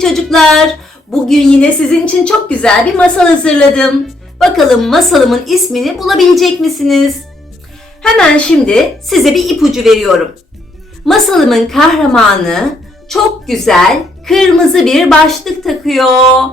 çocuklar. Bugün yine sizin için çok güzel bir masal hazırladım. Bakalım masalımın ismini bulabilecek misiniz? Hemen şimdi size bir ipucu veriyorum. Masalımın kahramanı çok güzel kırmızı bir başlık takıyor.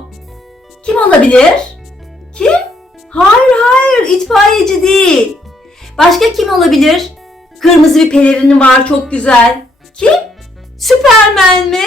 Kim olabilir? Kim? Hayır hayır itfaiyeci değil. Başka kim olabilir? Kırmızı bir pelerini var çok güzel. Kim? Süpermen mi?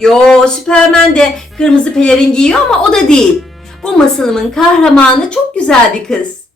Yo Süpermen de kırmızı pelerin giyiyor ama o da değil. Bu masalımın kahramanı çok güzel bir kız.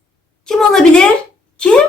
Kim olabilir? Kim?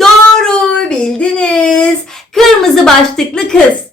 Doğru bildiniz. Kırmızı başlıklı kız.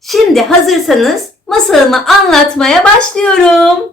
Şimdi hazırsanız masalımı anlatmaya başlıyorum.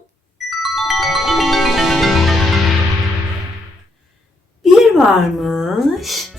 Bir varmış.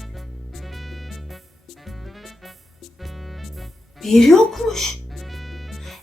Bir yokmuş.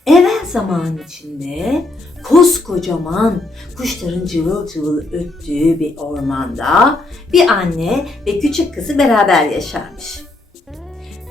Evvel zaman içinde koskocaman kuşların cıvıl cıvıl öttüğü bir ormanda bir anne ve küçük kızı beraber yaşarmış.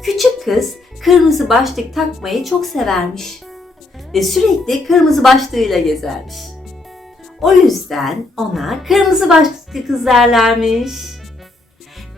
Küçük kız kırmızı başlık takmayı çok severmiş ve sürekli kırmızı başlığıyla gezermiş. O yüzden ona kırmızı başlıklı kız derlermiş.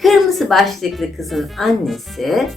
Kırmızı başlıklı kızın annesi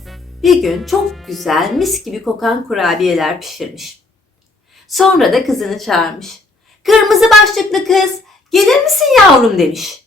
bir gün çok güzel mis gibi kokan kurabiyeler pişirmiş. Sonra da kızını çağırmış. Kırmızı başlıklı kız gelir misin yavrum demiş.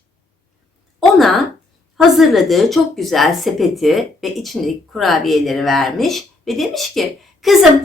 Ona hazırladığı çok güzel sepeti ve içindeki kurabiyeleri vermiş ve demiş ki kızım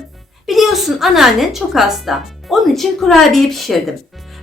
biliyorsun anneannen çok hasta. Onun için kurabiye pişirdim.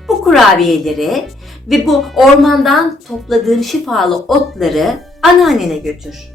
Bu kurabiyeleri ve bu ormandan topladığım şifalı otları anneannene götür.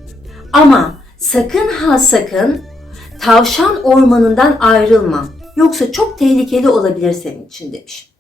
Ama sakın ha sakın tavşan ormanından ayrılma. Yoksa çok tehlikeli olabilir senin için demiş.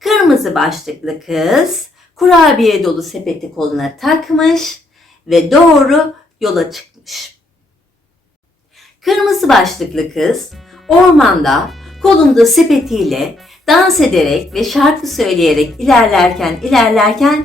Kırmızı başlıklı kız kurabiye dolu sepeti koluna takmış ve doğru yola çıkmış. Kırmızı başlıklı kız ormanda kolunda sepetiyle dans ederek ve şarkı söyleyerek ilerlerken ilerlerken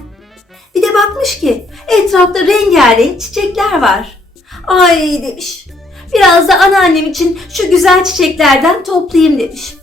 bir de bakmış ki etrafta rengarenk çiçekler var. Ay demiş. Biraz da anneannem için şu güzel çiçeklerden toplayayım demiş.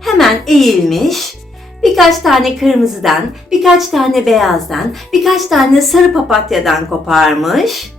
Hemen eğilmiş. Birkaç tane kırmızıdan, birkaç tane beyazdan, birkaç tane sarı papatyadan koparmış.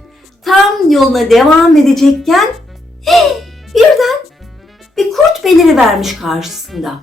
Tam yoluna devam edecekken hey, birden bir kurt beliri vermiş karşısında.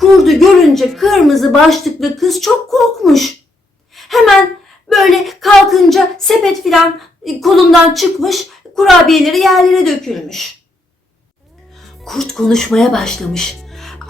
Kurdu görünce kırmızı başlıklı kız çok korkmuş. Hemen böyle kalkınca sepet filan kolundan çıkmış, kurabiyeleri yerlere dökülmüş. Kurt konuşmaya başlamış.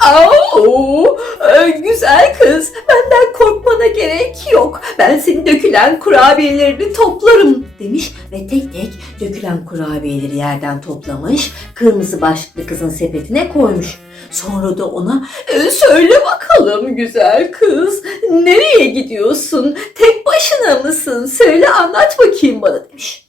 Au, e, güzel kız, benden korkmana gerek yok. Ben senin dökülen kurabiyelerini toplarım demiş ve tek tek dökülen kurabiyeleri yerden toplamış, kırmızı başlıklı kızın sepetine koymuş. Sonra da ona "E, söyle bakalım güzel kız, nereye gidiyorsun? Tek başına mısın? Söyle anlat bakayım bana demiş.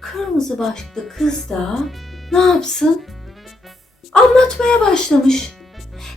Kırmızı başlıklı kız da ne yapsın? Anlatmaya başlamış.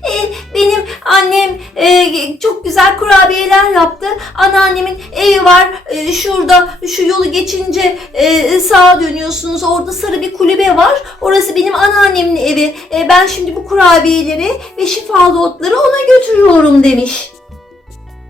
E, benim annem e, çok güzel kurabiyeler yaptı. Anneannemin evi var e, şurada şu yolu geçince e, sağa dönüyorsunuz. Orada sarı bir kulübe var. Orası benim anneannemin evi. E, ben şimdi bu kurabiyeleri ve şifalı otları ona götürüyorum demiş.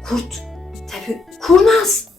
Kurt tabii kurnaz.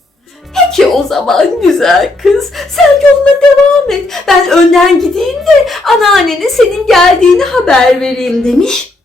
Peki o zaman güzel kız sen yoluna devam et. Ben önden gideyim de anneannene senin geldiğini haber vereyim demiş.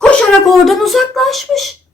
Koşarak oradan uzaklaşmış.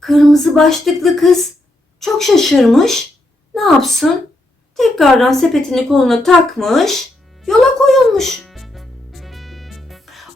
Kırmızı başlıklı kız çok şaşırmış. Ne yapsın? Tekrardan sepetini koluna takmış, yola koyulmuş.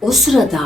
O sırada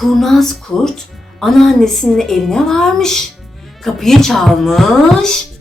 kurnaz kurt anneannesinin evine varmış. Kapıyı çalmış.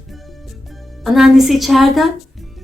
Anneannesi içeriden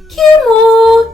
kim o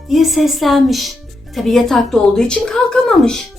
diye seslenmiş. Tabi yatakta olduğu için kalkamamış.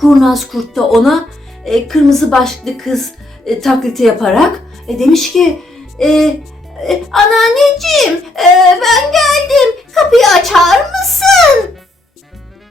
Kurnaz kurt da ona e, kırmızı başlıklı kız e, taklidi yaparak e, demiş ki e, e, anneanneciğim e, ben geldim kapıyı açar mısın?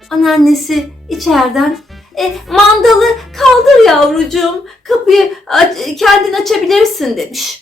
Anneannesi içeriden e, mandalı kaldır yavrucuğum kapıyı aç- kendin açabilirsin demiş.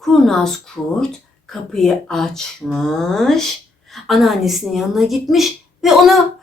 Kurnaz kurt kapıyı açmış, anneannesinin yanına gitmiş ve onu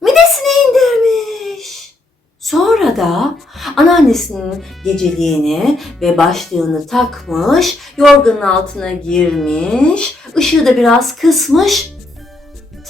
midesine indirmiş. Sonra da anneannesinin geceliğini ve başlığını takmış, yorganın altına girmiş, ışığı da biraz kısmış.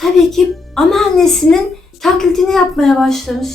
Tabii ki anneannesinin taklidini yapmaya başlamış.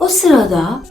O sırada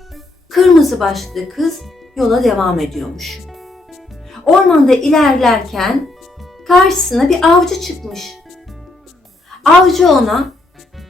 kırmızı başlıklı kız yola devam ediyormuş. Ormanda ilerlerken karşısına bir avcı çıkmış. Avcı ona,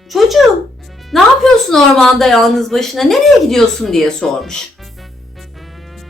çocuğum ne yapıyorsun ormanda yalnız başına, nereye gidiyorsun diye sormuş.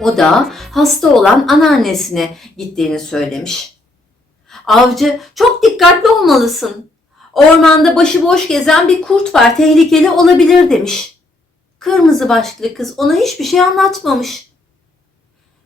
O da hasta olan anneannesine gittiğini söylemiş. Avcı, çok dikkatli olmalısın. Ormanda başıboş gezen bir kurt var, tehlikeli olabilir demiş. Kırmızı başlıklı kız ona hiçbir şey anlatmamış.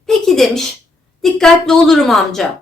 Peki demiş, dikkatli olurum amca.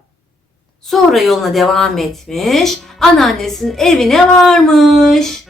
Sonra yoluna devam etmiş, anneannesinin evine varmış.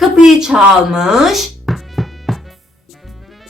Kapıyı çalmış.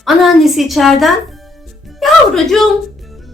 Anneannesi içeriden, yavrucuğum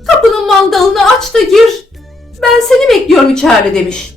kapının mandalını aç da gir. Ben seni bekliyorum içeride demiş.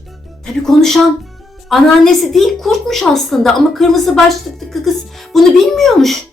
Tabii konuşan anneannesi değil kurtmuş aslında ama kırmızı başlıklı kız bunu bilmiyormuş.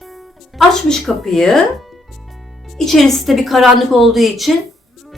Açmış kapıyı. İçerisi tabii karanlık olduğu için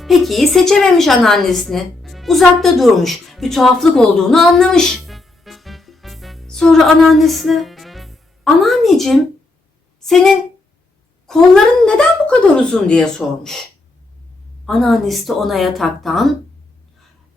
pek iyi seçememiş anneannesini. Uzakta durmuş. Bir tuhaflık olduğunu anlamış. Sonra anneannesine Anneanneciğim senin kolların neden bu kadar uzun diye sormuş. Anneannesi de ona yataktan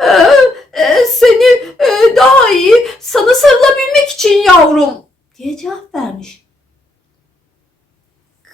"Ee, seni e, daha iyi sana sarılabilmek için yavrum diye cevap vermiş.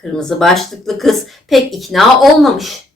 Kırmızı başlıklı kız pek ikna olmamış.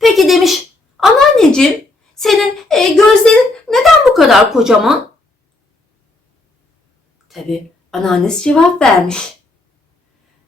Peki demiş, anneanneciğim senin e, gözlerin neden bu kadar kocaman? Tabi anneannesi cevap vermiş.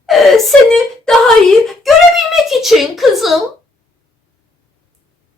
"E, seni daha iyi görebilmek için kızım.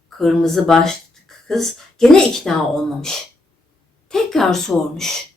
Kırmızı başlıklı kız gene ikna olmamış. Tekrar sormuş.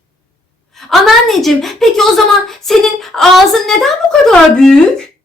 Anneanneciğim peki o zaman senin ağzın neden bu kadar büyük?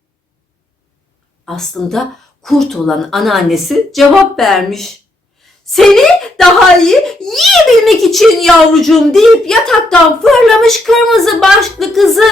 Aslında kurt olan anneannesi cevap vermiş. Seni daha iyi yiyebilmek için yavrucuğum deyip yataktan fırlamış kırmızı başlıklı kızı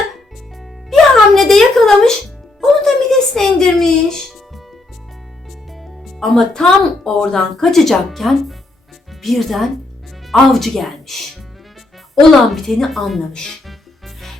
bir hamlede yakalamış onu da midesine indirmiş. Ama tam oradan kaçacakken birden avcı gelmiş. Olan biteni anlamış.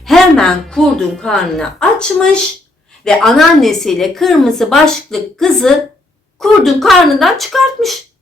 Hemen kurdun karnını açmış ve anneannesiyle kırmızı başlıklı kızı kurdun karnından çıkartmış.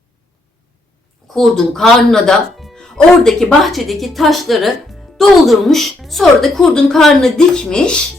Kurdun karnına da oradaki bahçedeki taşları doldurmuş. Sonra da kurdun karnını dikmiş.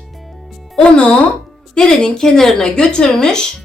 Onu derenin kenarına götürmüş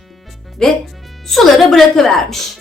ve sulara bırakıvermiş.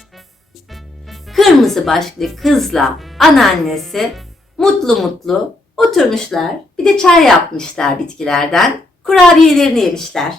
Kırmızı başlıklı kızla anneannesi mutlu mutlu oturmuşlar. Bir de çay yapmışlar bitkilerden. Kurabiyelerini yemişler.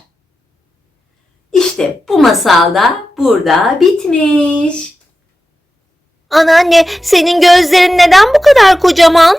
İşte bu masal da burada bitmiş. Anneanne senin gözlerin neden bu kadar kocaman?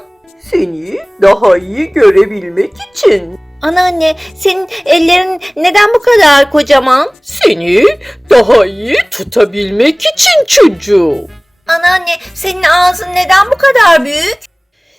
Seni daha iyi görebilmek için. Anneanne senin ellerin neden bu kadar kocaman? Seni daha iyi tutabilmek için çocuğum. Anneanne senin ağzın neden bu kadar büyük?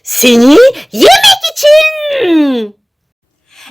Seni yemek için.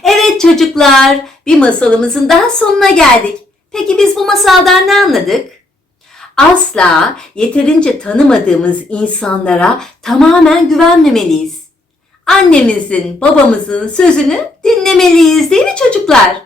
Evet çocuklar, bir masalımızın daha sonuna geldik. Peki biz bu masaldan ne anladık? Asla yeterince tanımadığımız insanlara tamamen güvenmemeliyiz. Annemizin, babamızın sözünü dinlemeliyiz değil mi çocuklar?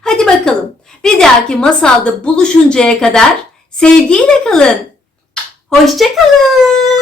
Hadi bakalım. Bir dahaki masalda buluşuncaya kadar sevgiyle kalın. Hoşça kalın.